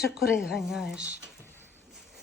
чи курей ганяєш?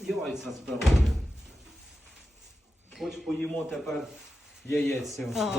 Яйця збираю. Хоч поїмо тепер яєць. Сезон,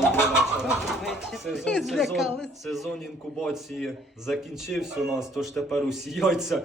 сезон, сезон інкубації закінчився у нас, тож тепер усі яйця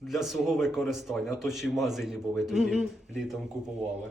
для свого використання, а то чи в магазині були тоді Мгм. літом купували.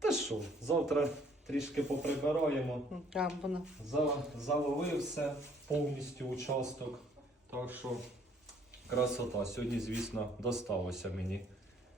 Та що, завтра трішки поприбираємо. Там воно. За, заловив все повністю участок. Так що красота. Сьогодні, звісно, досталося мені.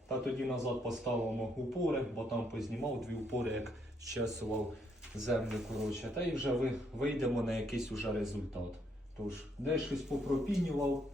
Та тоді назад поставимо упори, бо там познімав дві упори, як щесував землю. коротше. Та й вже ви, вийдемо на якийсь уже результат. Тож, де щось попропінював,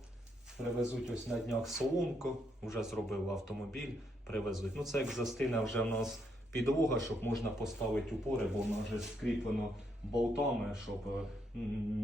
привезуть ось на днях соломку, вже зробив автомобіль, привезуть. Ну це як застине вже в нас підлога, щоб можна поставити упори, бо вона вже скріплено болтами, щоб е,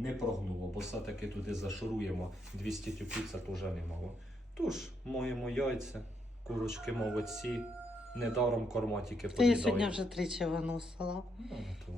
не прогнуло, бо все-таки туди зашуруємо. 200 тюків це теж немало. Тож, моємо яйця, курочки молодці, недаром корма тільки Ти її поїдають. сьогодні вже тричі виносила. Ну, то.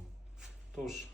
Тож,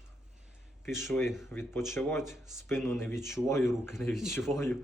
пішли відпочивати, спину не відчуваю, руки не відчуваю.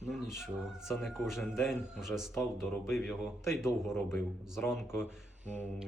Ну нічого, це не кожен день, вже став, доробив його, та й довго робив. Зранку,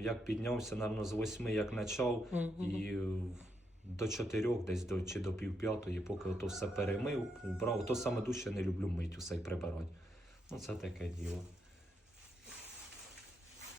як піднявся, напевно, з восьми, як почав, і до чотирьох, десь до чи до пів п'ятої, поки то все перемив, убрав. То саме дужче не люблю мить усе й прибирати. Ну, це таке діло.